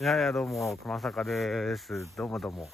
いやいやどうも熊坂です。どうもどうも。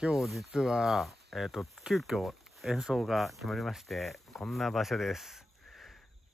今日実はえっ、と急遽演奏が決まりましてこんな場所です、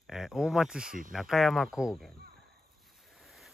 えー大町市中山高原。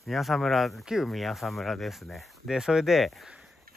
宮佐村旧宮佐村ですね。でそれで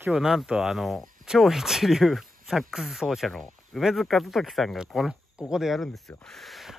今日なんとあの超一流サックス奏者の梅津和時さんがこのここでやるんですよ。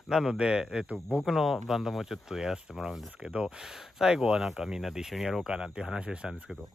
なので、えっと僕のバンドもちょっとやらせてもらうんですけど最後はなんかみんなで一緒にやろうかなんていう話をしたんですけど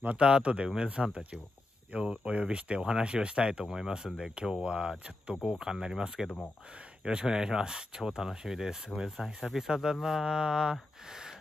また後で梅津さんたちをお呼びしてお話をしたいと思いますんで今日はちょっと豪華になりますけどもよろしくお願いします。超楽しみです。梅津さん久々だな。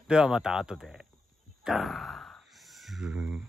ではまた後で。ダーン。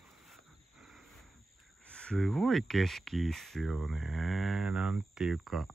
すごい景色っすよね。なんていうか。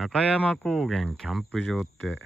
中山高原キャンプ場って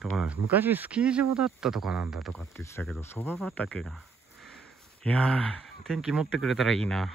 とかなんです。昔スキー場だったとかなんだとかって言ってたけどそば畑が。いやー天気持ってくれたらいいな。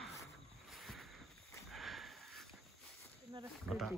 また。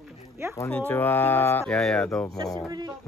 こんにちは。いやいやどうも。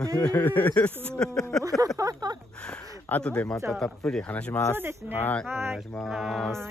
後でまたたっぷり話します。そうですね。はい、お願いします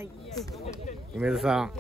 梅津さん、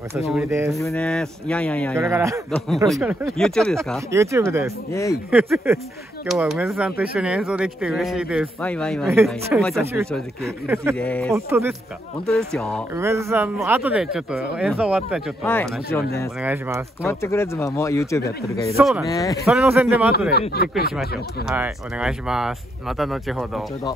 お久しぶりです久し。ぶりです。いやいやいや。これからどうも。YouTube ですか？YouTube です。イェイ。YouTube です。今日は梅津さんと一緒に演奏できて嬉しいです。ワイワイワイワイ。めっちゃおちゃん久しぶりと一緒で嬉しいで本す。当ですか？本当ですよ。梅津さんも後でちょっと演奏終わったらちょっとおはい話しもちろんですお願いします。困っちゃくれずまも YouTube やってるからよろしそうくねなんです。。それの宣伝も後でゆっくりしましょう。はい、お願いします。また後ほどちょう。ど。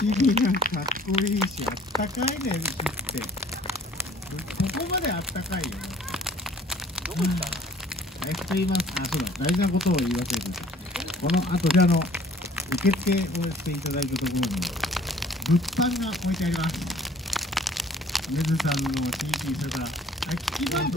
焚き火がかっこいいし、あったかいね、木って。ここまであったかいよね。どこ行ったのえっと言います。あ、そうだ、大事なことを言い忘れてた。この後、こちらの受付をしていただいたところに、物販が置いてあります。梅津さんの CD、それから、空き地バン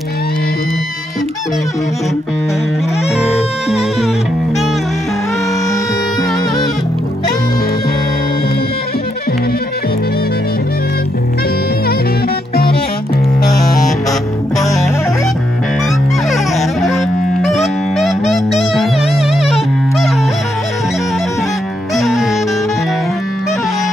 ド。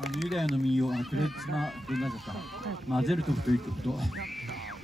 あのユダヤの民謡、あのクレッツマどんなだった、混ぜる曲という曲と、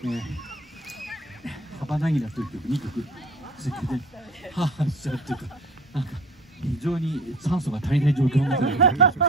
えー、ハバナギラという曲、2曲続けて、はぁはぁしちゃうというか、なんか非常に酸素が足りない状況の中でなんかこ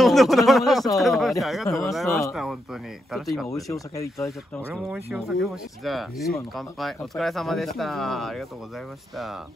どどうもうもどうもどうも。ありがとうございました。ち本当に。ょっと今美味しいお酒いただいちゃってますけど。俺も美味しいお酒欲しい。じゃあ、乾杯。お疲れ様でした。ありがとうございました。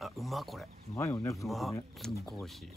あ、うまこれ。うまいよね、すごくね。すっごい美味しい。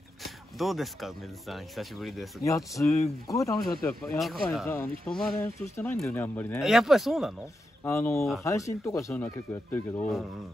どうですか、梅津さん、久しぶりです。いや、すっごい楽しかったよ。やっぱやっぱりさ、人前で演奏してないんだよね、あんまりね。やっぱりそうなの？あのあ配信とかそういうのは結構やってるけど、うんうん。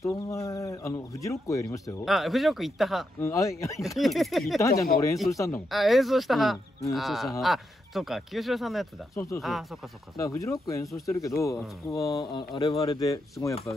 人前あのフジロックをやりましたよ。あ、藤岡行った派。うん、あ、いやいた、いたじゃんか、俺演奏したんだもん。あ、演奏した派。うんうん演奏した派。ああ、そうか、清志郎さんのやつだ。そうそうそう。あだ、そっかそっかか。らフジロック演奏してるけど、うん。あそこはああれはあれですごいやっぱ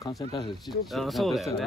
感染対策しあそうだよね、う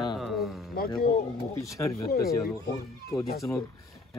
もう PCR もやったしあの当日の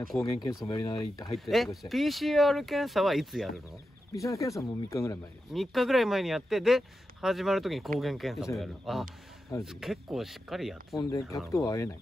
抗原検査もやりながら入ったりえとかして。PCR 検査はいつやるの？PCR 検査も3日ぐらい前に3日ぐらい前にやってで始まる時に抗原検査もやる。のそうやるあある結構しっかりやってほんで客とは会えない。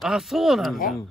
あそうなんだ、うん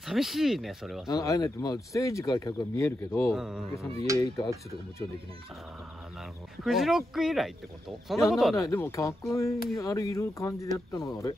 寂しいねそれは。会えないってまあステージから客が見えるけど、うんお客さん。とイエーイと握手とかもちろんできないし。ああなるほど。フジロック以来ってこと？そんなことはない。でも客あれいる感じでやったのはあれ。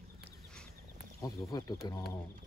あとどこやったっけな。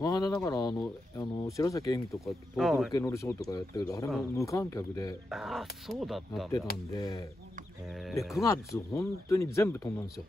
まだだからあのあの白崎恵美とか東京ロケノルショーとかやったけどあれも無観客でああそうだったやってたんで。へでー9月本当に全部飛んだんですよ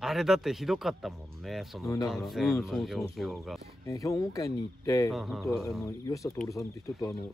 あれだってひどかったもんねその感染うんそうの状そうそう。況が。えー兵庫県に行って、うんうんうん。本当はあの吉田徹さんって人とあの、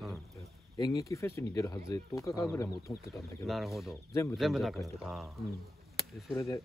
演劇フェスに出るはずで10日間ぐらいもう撮ってたんだけど、なるほど。全部全部なくった。うん、でそれで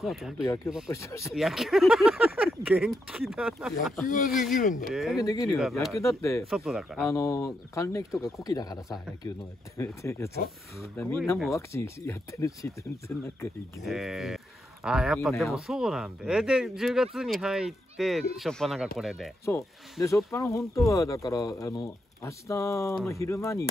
9月本当野球ばっかりしてました。ー野球。元気だな。野球はできるんだ。野球できるよ。野球だって外だから。あの還暦とか古希だからさ野球のやってるやつはだからみんなもうワクチンやってるし全然なんかいいけど、へーあーやっぱでもそうなんだ。えで10月に入ってしょっぱながこれで？そう。でしょっぱな本当はだからあの明日の昼間に、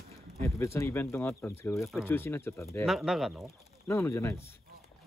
えー、と別のイベントがあったんですけどやっぱり中止になっちゃったんで、な長野？長野じゃないです。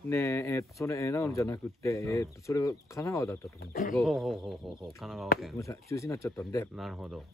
で、えー、とそれ、えー長野じゃなくて、えー、とそれは神奈川だったと思うんですけど。ほうほうほうほうほう神奈川ごめん県なさい。中止になっちゃったんで。なるほど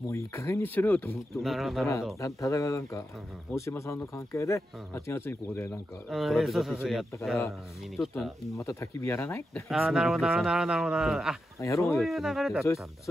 もういい加減にしろよと思って思ってたらたただがなんかうん大島さんの関係でうんうん。8月にここでなんかトうんラベルそうそうそうと一緒にやったからちょっとまた焚き火やらない？って。ああなるほどなるほどなるほど。ああやろうよそういう流れだったんだ。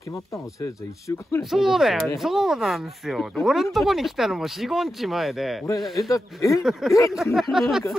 決まったのせいぜい1週間ぐらいそうだよ。ねそうなんですよ。俺んとこに来たのも45日前で。俺えだえ？え？なんか。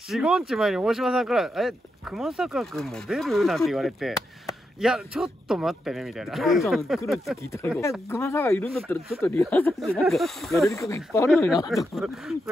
45日前に大島さんから「え熊坂君も出る?」なんて言われて「いやちょっと待ってね」みたいな。母ちゃん来るって聞いたけど熊坂いるんだったらちょっとリハーサルでなんかやれる曲いっぱいあるのになと。思っ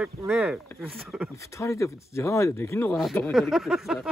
てね二人でじゃないでできんのかなと思ってやりきってさ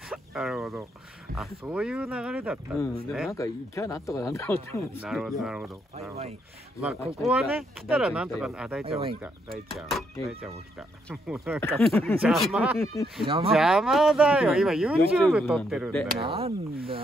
なるほど。あそういう流れだったうんんですね。でもなんかキャなんとかなんだろうって思うんですなるほどなるほど。なるほど。まああここはね来たらなんとか大ちゃんあ大ちゃんも来た。大ちゃん。い大ちゃんも来た。もうなんか邪魔。邪魔。だよ。今 YouTube 撮ってるんだよ。なんだ。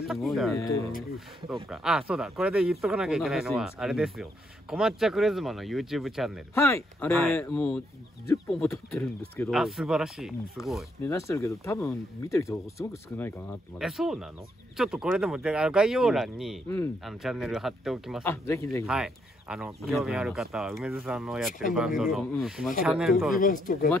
すごいねそうか。あそうだ。これで言っとかなきゃいけないのはあれですよこまっちゃクレズマの YouTube チャンネル。はい。あれ、はい。もう10本も撮ってるんですけど。あ素晴らしい。うん。すごい。で出してるけど多分見てる人すごく少ないかなってまだ。えそうなの？ちょっとこれでもであの概要欄にうん。あのチャンネル貼っておきますあぜひぜひ。はい。あの興味ある方は梅津さんのやってるバンドのチャンネル登録。抹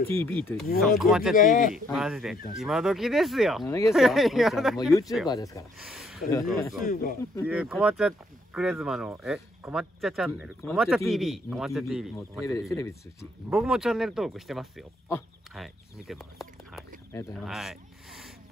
茶 TV という。そう、こまっちゃ TV、はいマジで、今時ですよ。何 ですよ。もう YouTuber ですから。いうこまっちゃクレズマの、え、こまっちゃチャンネル。こまっちゃ TV、こまっちゃ TV もう。テレビテレビですし僕もチャンネル登録してますよ。あはい、見てます。はい。ありがとうございます、はい。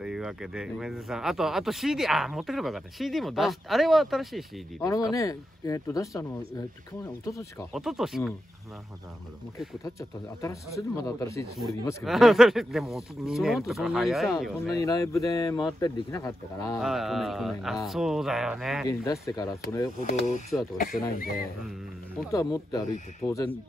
というわけで、梅津さん、あと、あと CD、あ、持ってくればよかった。CD も出し、あれは新しい CD。あれは。ねえっ、と出したのはえっ、と去年一昨年か一昨年か。うんなるほど、なるほど。もう結構経っちゃったんで新しいそれでもまだ新しいつもりでいますけどねあそれでも2その年とか後そんなに早いよさそんなにね。ライブで回ったりできなかったからあ去年去年があ、そうだよね。現に出してからそれほどツアーとかしてないんでうん本当は持って歩いて当然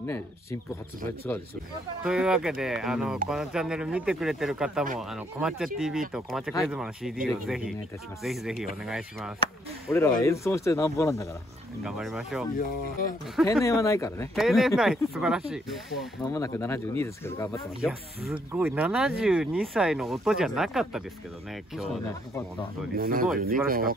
ね新譜発売ツアーですよね。というわけで、あのこのチャンネル見てくれてる方もあのこまっちゃ TV とこまっちゃクレズマの CD をはいぜひ、ぜひぜひお願いします。俺らは演奏してなんぼなんだから頑張りましょう。定年はないからね。定年内素晴らしい。まもなく72ですけど頑張ってますいよやすごい。72歳の音じゃなかったですけどね今日ね。本当に。すごい。素72晴らしかっか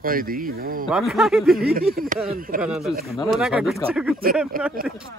若いでいいな。た若いでいいなんとかなんですか？もうなんか？73ですかぐちゃぐちゃになってきた。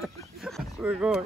すごい。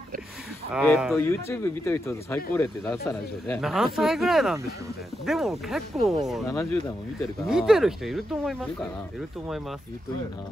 あえっ、ーと YouTube 見てる人の最高齢って何歳なんでしょうね？何歳ぐらいなんでしょうね。でも結構70代も見てるから見てる人いると思いますいるかな？いると思います。いるといいな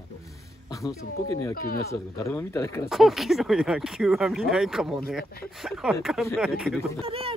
あのその古希の野球のやつだけど誰も見てないからさ。古希の野球は見ないかもね。わかんないけど。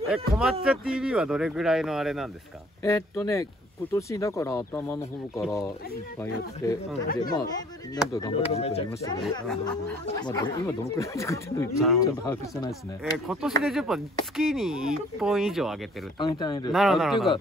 えこまっちゃ TV はどれぐらいのあれなんですか？えーっとね今年だから頭の方からいっぱいやって、でまあなんとか頑張って10個やりましたけど、まあ、ど今どのくらい見てくれてるのかちゃんと把握してないですね。えー今年で10本月に1本以上上げてるあげてあげてなるほどなるほど。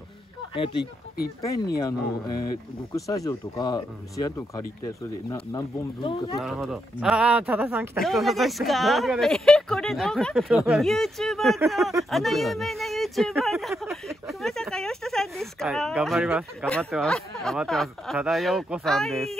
えーっといいっぺんにあの、うん。えー、極スタジオとかうん。シアトル借りてそれでな何本分か撮っなるほど、うん。ああ多田さん来た。動画ですか？動画ですこれ動画？YouTuber のあの有名な YouTuber の 熊坂よしとさんですか、はい頑張ります。頑張ってます。頑張ってます多田陽子さんです、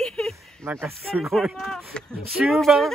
なんかすごい。終盤。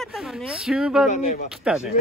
終盤。に来たね。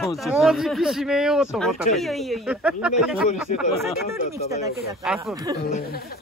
もうじき締めようと思ったいいよ時いいよいいよ。みんないい子にしてたお酒取りに来ただけだから。あそうです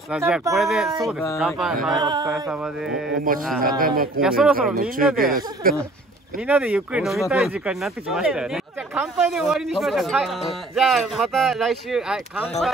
あじゃあこれでそうです。乾杯。はいお疲れ様です。おお待ちはい。中山公いや園からそろそろの中継みんなで。ですみんなでゆっくり飲みたい時間になってきましたよね。じゃあ乾杯で終わりにしましょう。はい。じゃあまた来週はい乾杯。お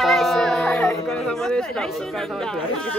疲れ様でした。お疲れ様でした。お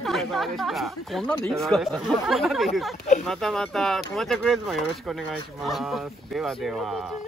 疲れ様でした。こんなんでいいおですか？こんなんでいいですまたまたコマチャクレーズもよろしくお願いします。ではでは。